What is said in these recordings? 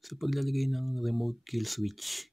sa paglalagay ng remote kill switch.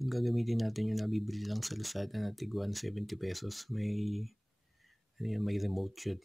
Yung gagamitin natin yung nabibili lang sa Lazada na tig 170 pesos. May ano yun, may remote yun.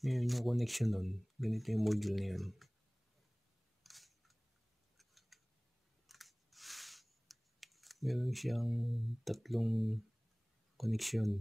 Ngayon yung connection nun, ganito yung module na yun. Meron siyang tatlong connection.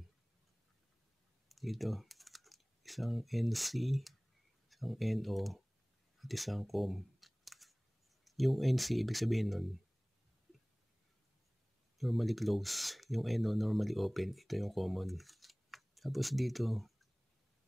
Dito. Isang NC, isang NO, at isang COM. Yung NC, ibig sabihin nun, normally close. Yung NO, normally open. Ito yung common. Tapos dito,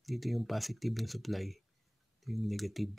dito yung positive yung supply. Ito yung negative.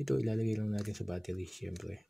Ito, ilalagay lang natin sa battery, syempre.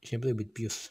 Syempre, with fuse.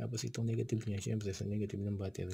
Tapos itong negative niya, syempre, sa negative ng battery.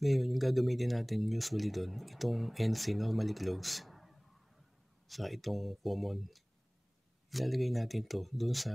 Ngayon, yung gagamitin natin usually doon, itong NC normally close sa itong common. Ilalagay natin to doon sa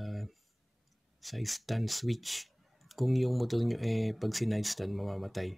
sa stand switch. Kung yung motor nyo eh pag sinight stand mamamatay.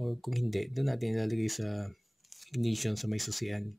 O kung hindi, doon natin ilalagay sa ignition sa may susian.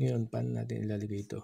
Ngayon, paano natin ilalagay ito?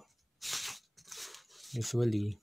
Usually,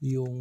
yung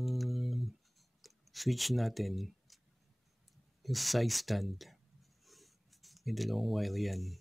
switch natin yung side stand may dalawang wire yan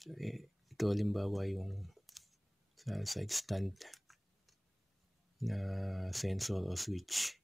so, eh, ito halimbawa yung sa side stand na sensor o switch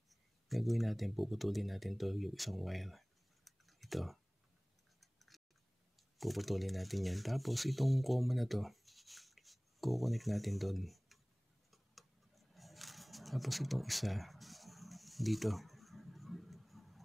gagawin natin puputulin natin to yung isang wire. Ito. Puputulin natin yan. Tapos itong common na to kukonect natin doon tapos itong isa dito.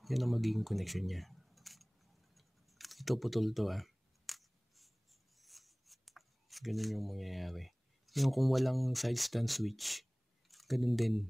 Yan ang magiging connection niya. Ito putol to ah. Ganun yung mangyayari. Yung kung walang side stand switch, ganun din.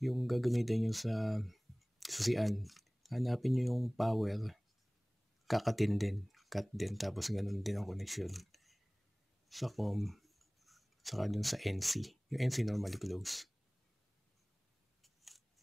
Yung gagamitin nyo sa susian, hanapin nyo yung power, kakatin din, cut din, tapos ganun din ang connection. Sa com, saka dun sa NC. Yung NC normally close.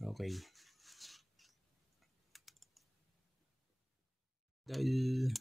Okay. Dahil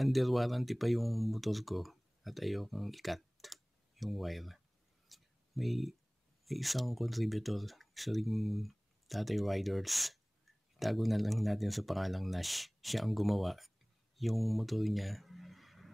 under warranty pa yung motor ko at ayokong ikat yung wire. May, may isang contributor, isa tatay riders. Tago na lang natin sa pangalang Nash. Siya ang gumawa. Yung motor niya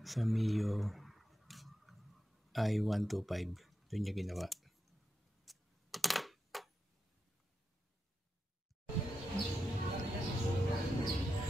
sa Mio i125. Doon niya ginawa.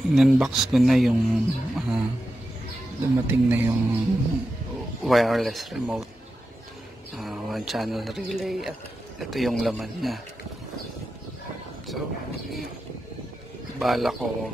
in-unbox ko na yung uh, dumating na yung wireless remote uh, one channel relay at ito yung laman niya. So bala ko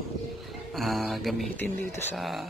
uh, gamitin dito sa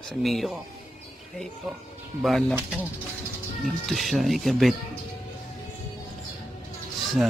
sa Mio. Po. Bala ko dito siya ikabit sa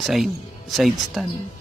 side side stand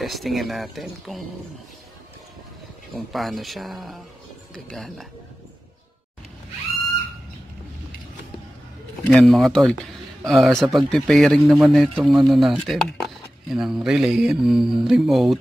testingin natin kung kung paano siya gagana. Yan mga tol. Uh, sa pagpipairing naman itong ano natin yan relay and remote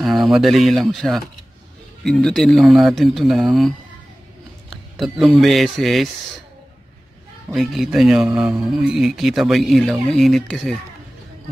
uh, madali lang siya. Pindutin lang natin to ng tatlong beses. Makikita nyo uh, makikita ba yung ilaw? Mainit kasi.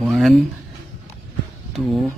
1 2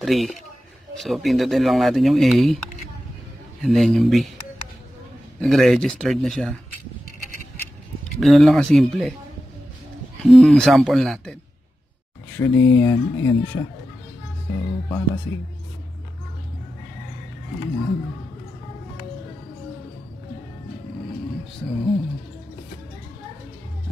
3 so pindutin lang natin yung A and then yung B. Nag registered na siya. Ganun lang kasimple. Hmm, sample natin. Actually yan yan siya. So para save yan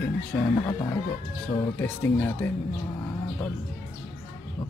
Ayan siya nakatago. So, testing natin mga tol.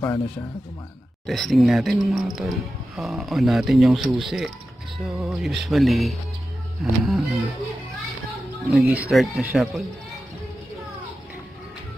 Paano siya gumana. Testing natin mga tol. Uh, on natin yung susi. So, usually, uh, nag-start na siya pag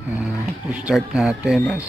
uh, start natin as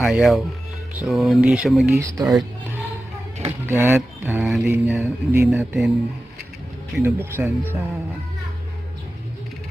ayaw. So, hindi siya mag-start agad uh, hindi, niya, hindi natin pinubuksan sa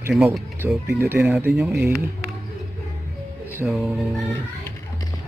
remote. So, pindutin natin yung A. So,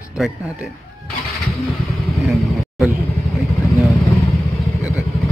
start natin. Ayan, mga tol. Ano.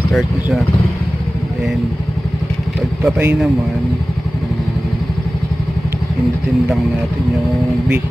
Start na siya. Then, pagpatay naman, um, pindutin lang natin yung B.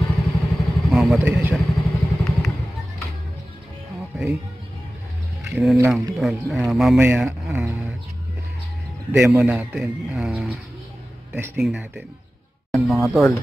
Mamamatay siya. Okay. Ganun lang. Tol. Ah, mamaya, ah, demo natin. ah, testing natin. Mga tol.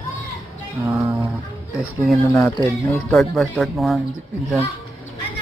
Ah, testingin na natin. May start ba? Start mo nga, pinsan.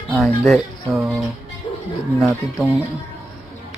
Ah, hindi. So, natin tong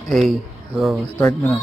A. So, start mo na.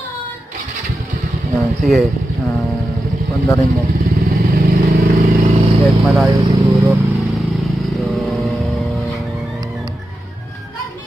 Yan, sige. Ah, pandarin mo. Kahit malayo siguro. So,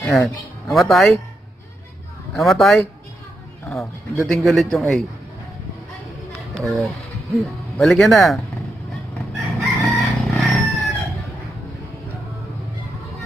ayan. Namatay? Namatay? Ah, dating galit yung A. Ayan. Balikan na.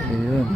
Ayun.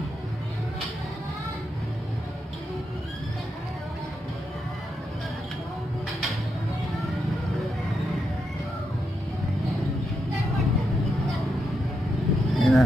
Ayan na.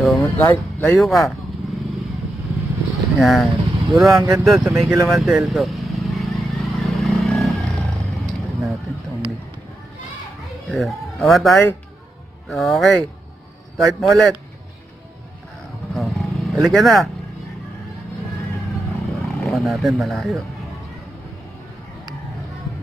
So, lay layo ka. Yan. Duro hanggang doon sa may kilaman si Elso. Ayan. Amatay. Okay. Start mo ulit. Oh. Balik ka na. Buka natin malayo.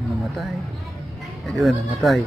Namatay. Ayun, namatay.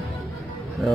So,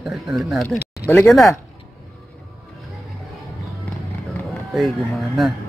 start na ulit natin. Balik ka na. Okay, gumana.